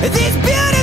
These beautiful